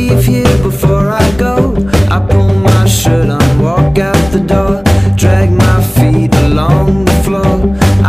leave here before I go. I pull my shirt on, walk out the door, drag my feet along the floor.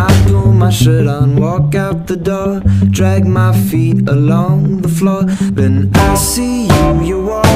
I pull my shirt on, walk out the door, drag my feet along the floor. Then I see you, you walk.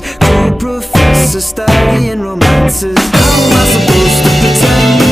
Two professors studying romances How am I supposed to pretend?